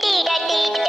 dee da dee